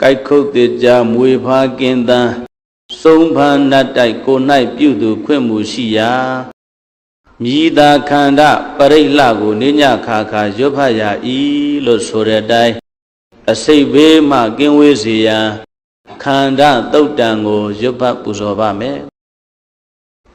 ကြိုက်ခုတ်တေကြမွေဖားကင်းတန်းစုံဖန်နတ်တိုက်ကို၌ပြုသူခွင့်မှုရှိရာမြည်သာခန္ဓာပရိလှကိုနိညခါခါရွတ်ဖတ်ရ၏လို့ဆိုတဲ့အတိုင်းအစိတ်ဘေးမှကင်းဝေးစေရန်ခန္ဓာတုတ်တံကိုရွတ်ဖတ်ပူဇော်ပါမယ်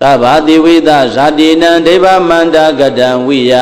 သဗ္ဗတိဝိသဇာတိနံဒိဗ္ဗမန္တကတံဝိယ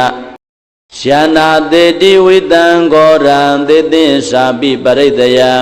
ယာနာတေတိဝိတံဂောရံသေသင်္စာပိပရိတယံ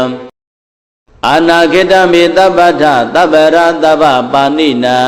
အာနာခိတမေတပ္ပထသဗ္ဗရသဗ္ဗပါဏိနံ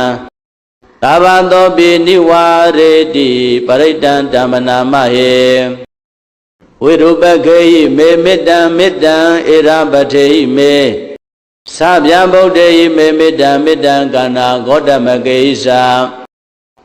သဗ္ဗသောပိနိဝါရေတိပရိတံဓမ္မနာမဟေဝိရုပခေဟိမေမေတ္တံမေတ္တံဧရပထေဟိမေသဗျံဗုဒ္ဓေဟိမေမေတ္တံမေတ္တံကန္နာဂေါတမကေဟိသာ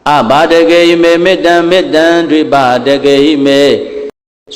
အဘာတကေဟိမေမေတ္တံမေတ္တံဒွိပါတကေဟိမေ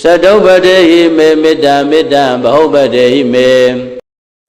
သတုပ္ပတေဟိမေမေတ္တံမေတ္တံဘဟုပ္ပတေဟိမေ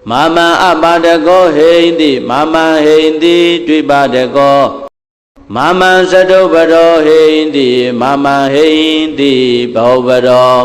မာမံအပါဒကောဟိန္တိမာမံဟိန္တိဒွိပါဒကောမာမံသတုပ္ပရောဟိန္တိမာမံဟိန္တိဘဟုပ္ပရော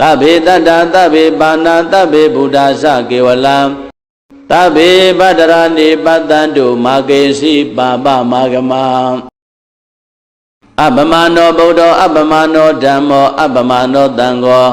သဗ္ဗေတတ္တသဗ္ဗေပါဏသဗ္ဗေဗုဒ္ဓသကေဝလံသဗ္ဗေပတ္တရဏိပတ္တံတုမာကေစီပါပမာဂမံအပမနောဗုဒ္ဓအပမနောဓမ္မောအပမနောတံဃော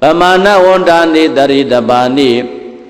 ပမာဏဝန္တာနိတရိတပါဏိ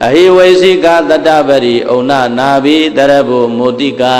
အဟိဝိစိကတတပရိဩနနာဘိတရဘုမုတိကာ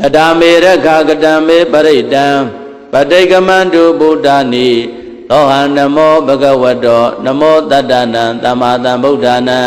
ကတမေရခကတမေပရိတံပဋိကမန္တုဗုဒ္ဓနိသောဟံနမောဘဂဝတောနမောတတ္တနံသမ္မာသမ္ဗုဒ္ဓနံ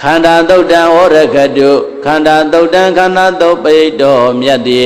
ခန္ဓာတုတ်တံဟောရခတုခန္ဓာတုတ်တံခန္ဓာတုတ်ပိဋ္ဌောမြတ်တိ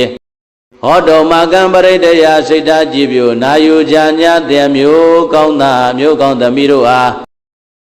ဟောတော်မာကံပရိတယစိတ်ဓာကြည်ပြိုနာယူကြညာတဲ့မျိုးကောင်းသားမျိုးကောင်းသမီးတို့အား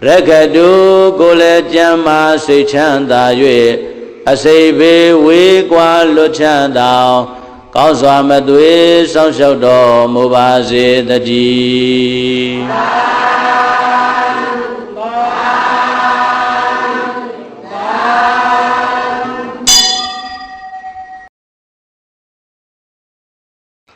ရခတုကိုလည်းကြမ်းမာစိတ်ချမ်းသာ၍အစိတ်ဘေးဝေးကွာလွတ်ချမ်းသာကောင်းစွာမသွေစောင့်ရှောက်တော်မူပါစေတည်း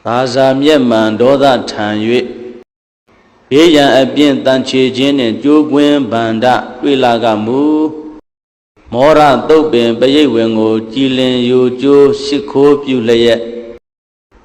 သာဇာမျက်မှန်ဒေါသထံ၍ ဘေးရန်အပြင်းတန်ချေခြင်းနှင့်ကြိုးကွင်းဗန္ဒတွေ့လာကမူမောရတုတ်ပင်ပရိတ်ဝင်ကို ကြည်လင်ယူကျိုးရှိခိုးပြုလျက်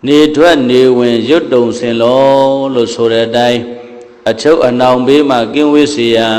နေထွက်နေဝင်ရွတ်တုံစင်လောလို့ဆိုတဲ့အတိုင်းအချုပ်အနောင်ဘေးမှကင်းဝေးစေရန်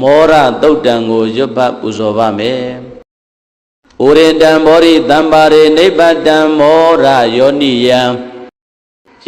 မောရတုတ်တံကိုရွတ်ပတ်ပူဇော်ပါမယ်။ဩရိတံဘောရိတံပါရိနိဗ္ဗတံမောရယောနိယံ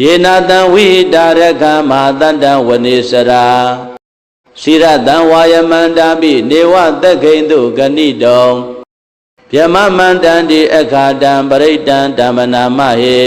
ယေနတံဝိတာရကမဟာတတံဝနေစရာစိရတံဝါယမန္တာပိနေဝသက်ခိန်တုဂဏိတောဗျမမန္တံတိအခါတံပရိတံဓမ္မနာမဟေ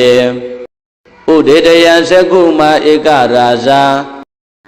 ဥဒေတယံသကုမဧကရာဇာ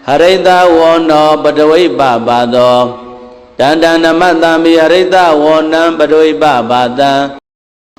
ဟရိတဝောနောပတဝိပပါသောတန္တနမတ္တမိဟရိတဝောနံပတဝိပပါတံ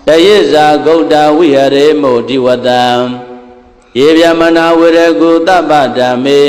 တယိဇာဂௌတဝိဟရေမုတိဝတံ ယေဗျမနာဝရကုတပ္ပဓမ္မေ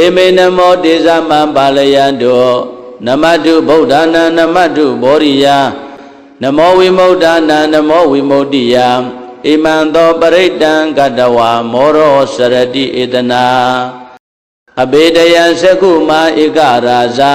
ဧမေနမောတေဇမံပါလယံတောနမတုဗုဒ္ဓနာနမတုဘောရိယနမောဝိမု ക്ത နာနမောဝိမု ക്തി ယဣမံသောပရိတံကတဝါမောရောစရတိဧတနာအဘေတယံသကုမာဧကရာဇံ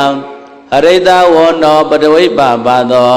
အရိတဝောနောပတဝိပပါသော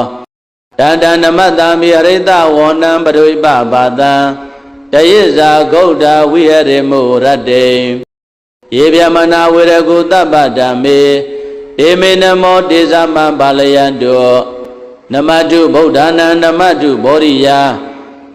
တန္တနမတ္တမိအရိတဝောနံပတဝိပပါတံ တယိဇာဂௌဒဝိဟရေမုရတ္တေယေဗျမနာဝေရကုတပ္ပဓမ္မေဧမေနမောတေဇမံပါလယံတောနမတုဗုဒ္ဓနာနမတုဘောရိယ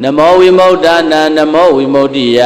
နမောဝိမု ക്ത နာနမောဝိမု ക്തി ယ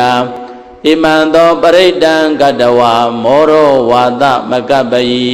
ဣမံသောပရိတံကတဝါမောရောဝါသမကပယိ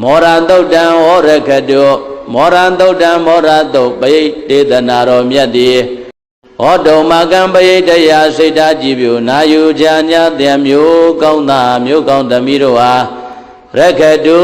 မောရတုတ်တံဟောရခတုမောရတုတ်တံမောရတုတ်ပိဋတေသနာတော်မြတ်တိ ဟောတုံမကံပရိတယစိတ်ဓာကြည်ပြူနာယူချာညာတဲ့မျိုးကောင်းသားမျိုးကောင်းသမီးတို့ဟာရခတု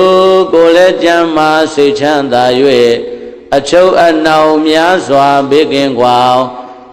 ကိုလည်းကြမ်းမာစိတ်ချမ်းသာ၍အချုပ်အနှောင်များစွာဘေးကင်းကွာ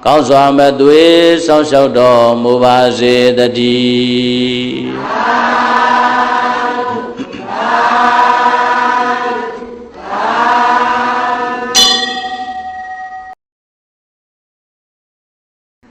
ကောင်းစွာမသွေစောင့်ရှောက်တော်မူပါစေတည်း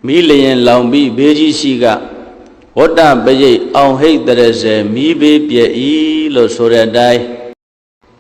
မိလျင်လောင်ပြီးဘေးကြီးရှိကဝတ္တပရိတ်အောင်ဟိတ်တရစေမိဘေးပြည့်ဤလို့ဆိုတဲ့အတိုင်း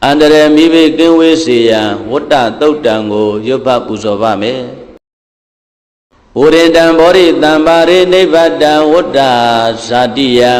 အန္တရာယ်မိဘေးကင်းဝေးစေရန်ဝတ္တတုတ်တံကိုရွတ်ဖတ်ပူဇော်ပါမယ်ဝရိတံဘောရိတံပါရိနိဗ္ဗတံဝတ္တဇာတိယံ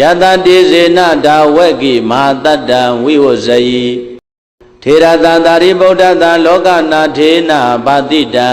ယတတိစေနဒါဝက်ကိမဟာတတ္တံဝိဝဇယိထေရတံသာရိဗုဒ္ဓတံလောကနာထေနပါတိတံ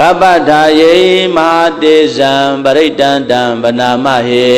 ကပ္ပထာယေမဟာတေဇံပရိတံတံဗနာမဟေ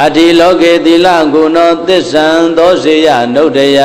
အတ္တိလောကေတိလဂုဏောသစ္ဆံသောစေယနုဒယ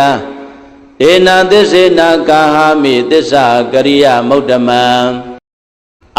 ဒေနသစ္စေနာကာဟာမိသစ္စာကရိယမုဒ္ဓမံ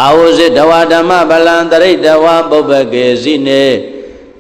အာဝဇိတဝဓမ္မဗလံတရိတဝပုပ္ပကေစီနေ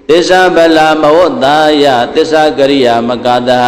သစ္စာဗလမဝတ္တာယသစ္စာကရိယာမကတံ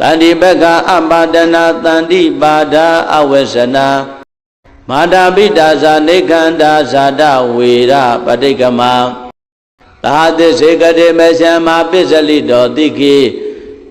တန္တိဘက္ခအပါဒနာတန္တိပါဒာအဝေစနာ မာတာပိတာဇာနေခန္ဓာဇာတဝေရပဋိကမသာသစ္စေကတိမရှံမာပစ္စလိတောတိခိ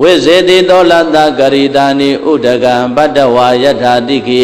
ဝိဇေတိတောလတကရိတာနိဥဒကံပတ္တဝါယထာတိခိ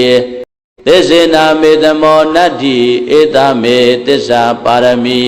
သစ္စေနာမေတမောနတ္တိဧတမေသစ္စာပါရမီ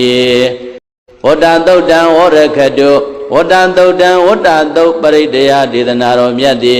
ဝတ္တသုတ်တံဝရခတုဝတ္တသုတ်တံဝတ္တသုတ်ပရိတယဒေသနာတော်မြတ်တိ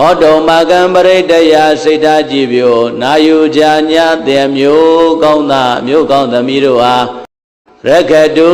ဟောတုံမကံပရိတယစိတ်ထားကြည်ပြိုနာယူကြညာတဲ့မျိုးကောင်းသားမျိုးကောင်းသမီးတို့အားရခတု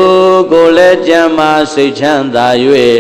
ကိုလည်းကြမ်းမာစိတ်ချမ်းသာ၍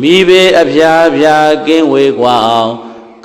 မိဘေအဖျားဖျားကင်းဝေးกว่าအောင်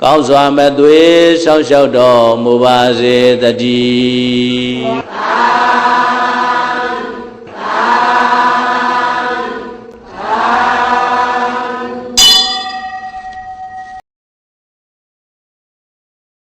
ကောင်းစွာမသွေးဆောင်းလျှောက်တော်မူပါစေတည်း